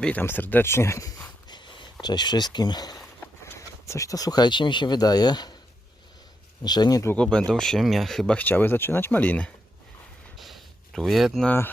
Witam serdecznie. Cześć wszystkim. Coś to słuchajcie, mi się wydaje, że niedługo będą się mia- chyba chciały zaczynać maliny. Tu jedna,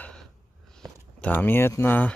tam jedna,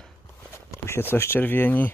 tu się coś czerwieni,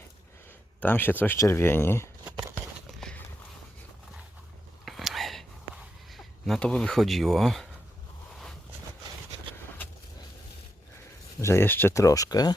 tam się coś czerwieni. Na to by wychodziło, że jeszcze troszkę.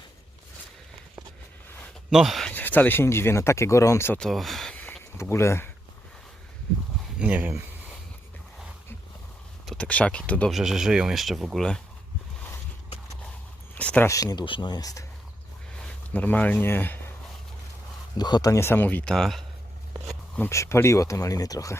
No, wcale się nie dziwię, no takie gorąco to w ogóle nie wiem. To te krzaki to dobrze, że żyją jeszcze w ogóle. Strasznie duszno jest. Normalnie duchota niesamowita. No przypaliło te maliny trochę.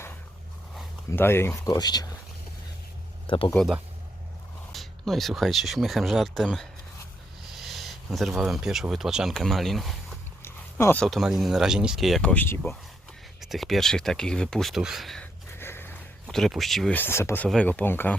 Daje im w kość ta pogoda. No i słuchajcie, śmiechem, żartem zerwałem pierwszą wytłaczankę malin. No, są to maliny na razie niskiej jakości, bo z tych pierwszych takich wypustów, które puściły z zapasowego pąka,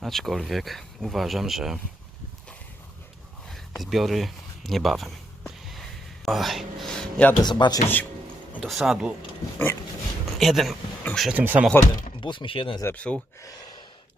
aczkolwiek uważam, że zbiory niebawem. Oj, jadę zobaczyć do sadu. Jeden, muszę tym samochodem, bus mi się jeden zepsuł.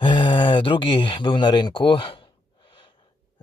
Eee, drugi był na rynku.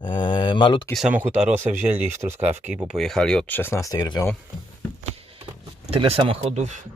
E, malutki samochód Arosę wzięli w truskawki, bo pojechali od 16 rwią. Tyle samochodów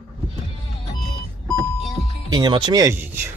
i nie ma czym jeździć.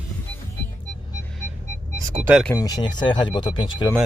Skuterkiem mi się nie chce jechać, bo to 5 km.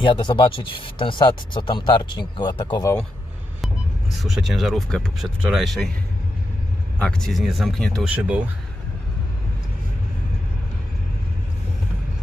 Jadę zobaczyć w ten sad, co tam tarcznik go atakował. Słyszę ciężarówkę po przedwczorajszej akcji z niezamkniętą szybą.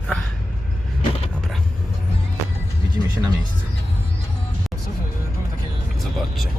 Dobra. Widzimy się na miejscu. Takie Zobaczcie.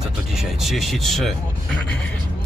Co to dzisiaj? 33.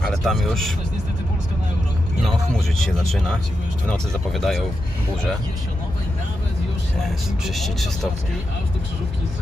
Ale tam już niestety Polska na euro. no chmurzyć się zaczyna. W nocy zapowiadają burze. Jesionowej nawet już Jest 33 stopnie. aż do krzyżówki z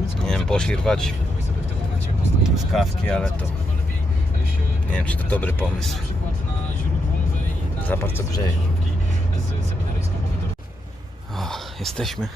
Łódzką. Nie wiem, poszli rwać truskawki, ale to się nie wiem, czy to dobry pomysł. Za bardzo grzeje. z seminaryjską pomidorą. O, jesteśmy.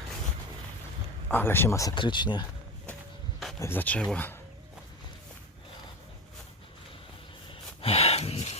Ale się masakrycznie jak zaczęło.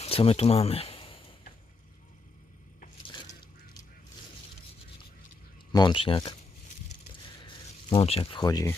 Co my tu mamy? Mączniak. Mączniak wchodzi.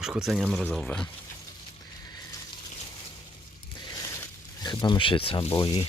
Uszkodzenia mrozowe. Chyba myszyca boi.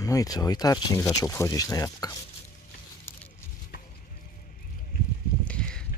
No i co? I tarcznik zaczął wchodzić na jabłka.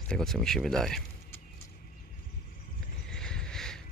Z tego co mi się wydaje.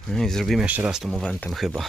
No i zrobimy jeszcze raz tą mowentem chyba.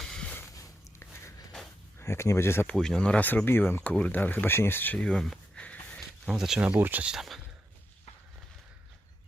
Jak nie będzie za późno. No raz robiłem, kurde, ale chyba się nie strzeliłem. No zaczyna burczeć tam.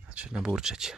Zaczyna burczeć.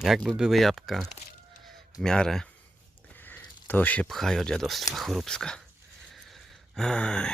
Jakby były jabłka w miarę, to się pchają dziadostwa choróbska. Aj.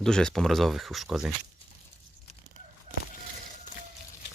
Dużo jest pomrozowych uszkodzeń.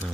No.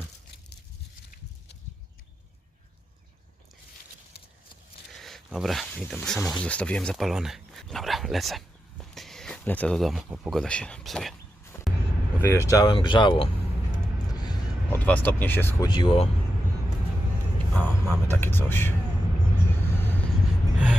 Dobra, idę, bo samochód zostawiłem zapalony. Dobra, lecę. Lecę do domu, bo pogoda się psuje. Wyjeżdżałem, grzało. O 2 stopnie się schłodziło. O, mamy takie coś.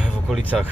E, W okolicach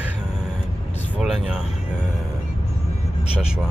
e, zwolenia e, przeszła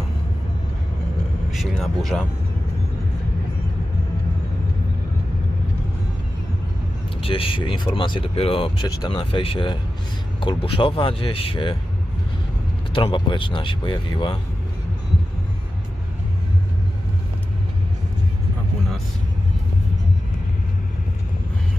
silna burza. Gdzieś informacje dopiero przeczytam na fejsie Kolbuszowa, gdzieś trąba powietrzna się pojawiła.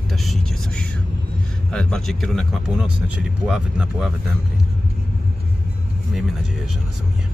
Też idzie coś. Ale bardziej kierunek ma północny, czyli Puławy na Puławy Dęblin. Miejmy nadzieję, że nas umie.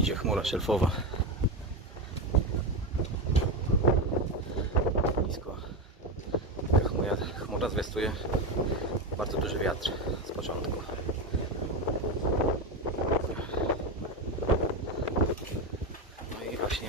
Idzie chmura szelfowa. Nisko. Chmura, chmura zwiastuje bardzo duży wiatr z początku. No i właśnie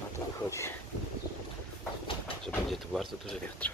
na to wychodzi. Że będzie tu bardzo duży wiatr.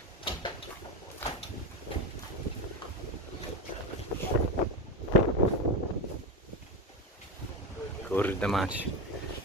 Kurde mać.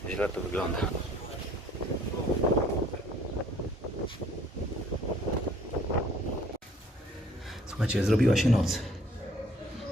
Źle to wygląda. Słuchajcie, zrobiła się noc.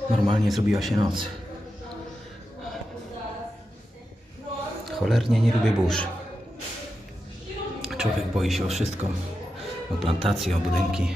Normalnie zrobiła się noc. Cholernie nie lubię burz. Człowiek boi się o wszystko. O plantacje, o budynki.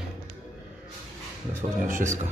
Dosłownie o wszystko.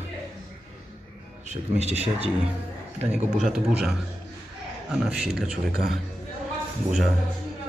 Człowiek w mieście siedzi i dla niego burza to burza. A na wsi dla człowieka burza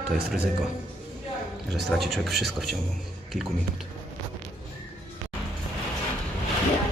to jest ryzyko. Że straci człowiek wszystko w ciągu kilku minut.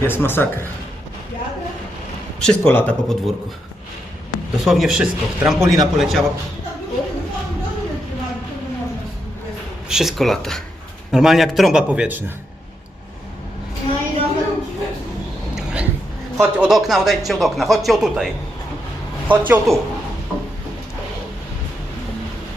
Jest masakra. Wszystko lata po podwórku. Dosłownie wszystko. Trampolina poleciała. Wszystko lata. Normalnie jak trąba powietrzna. Chodź od okna, odejdźcie od okna. Chodźcie o tutaj. Chodźcie o tu.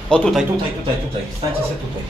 O tutaj, tutaj, tutaj, tutaj. Stańcie sobie tutaj.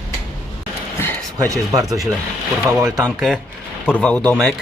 Słuchajcie, jest bardzo źle. Porwało altankę, porwało domek.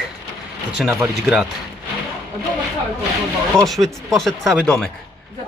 Zaczyna walić grat. Poszły, poszedł cały domek. Się.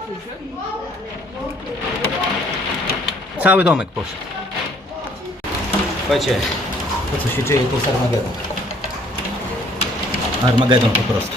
Cały domek poszedł. Słuchajcie, to co się dzieje to jest Armagedon. Armagedon po prostu.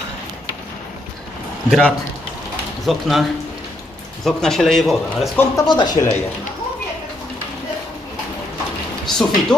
Grat z okna, z okna się leje woda. Ale skąd ta woda się leje? Z sufitu?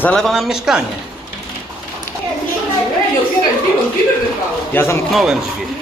Zalewa nam mieszkanie. Ja zamknąłem drzwi.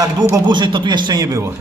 Tak długo burzy to tu jeszcze nie było.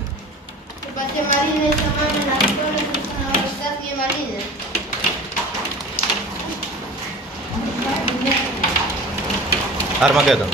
Chyba te maliny, co mamy na stole, to są ostatnie maliny. Armagedon.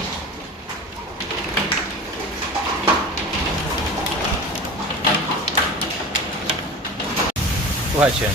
Słuchajcie,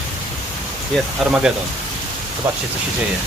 jest Armagedon. Zobaczcie co się dzieje.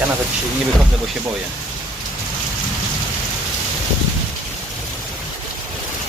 Ja nawet dzisiaj nie wychodzę, bo się boję.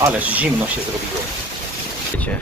Ależ zimno się zrobiło. Wiecie,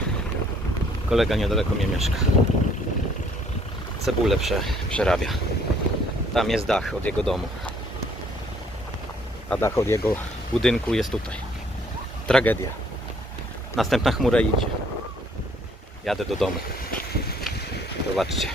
kolega niedaleko mnie mieszka. Cebulę prze, przerabia. Tam jest dach od jego domu a dach od jego budynku jest tutaj. Tragedia. Następna chmura idzie. Jadę do domu. Zobaczcie.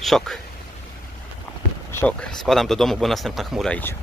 Szok. Szok. Spadam do domu, bo następna chmura idzie.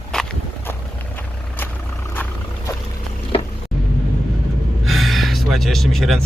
Słuchajcie, jeszcze mi się ręce